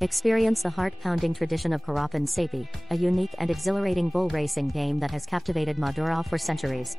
Experience the heart-pounding tradition of Karapan Sapi, a unique and exhilarating bull racing game that has captivated Madura for centuries.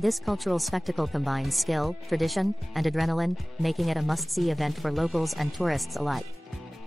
This cultural spectacle combines skill, tradition, and adrenaline, making it a must-see event for locals and tourists alike.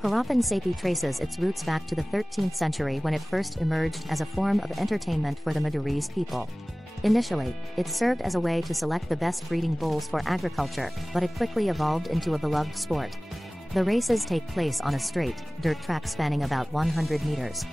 Karapan Sapi traces its roots back to the 13th century when it first emerged as a form of entertainment for the Madurese people. Initially, it served as a way to select the best breeding bulls for agriculture, but it quickly evolved into a beloved sport. The races take place on a straight, dirt track spanning about 100 meters.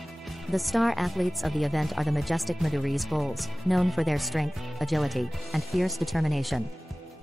The star athletes of the event are the majestic Madurese bulls, known for their strength, agility, and fierce determination.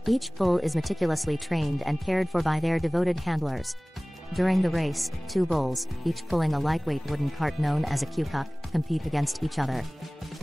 Each bull is meticulously trained and cared for by their devoted handlers. During the race, two bulls, each pulling a lightweight wooden cart known as a kukuk, compete against each other.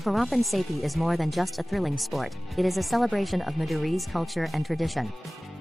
Karapan Sapi is more than just a thrilling sport, it is a celebration of Madurese culture and tradition.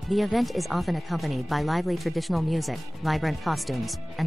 The event is often accompanied by lively traditional music, vibrant costumes, and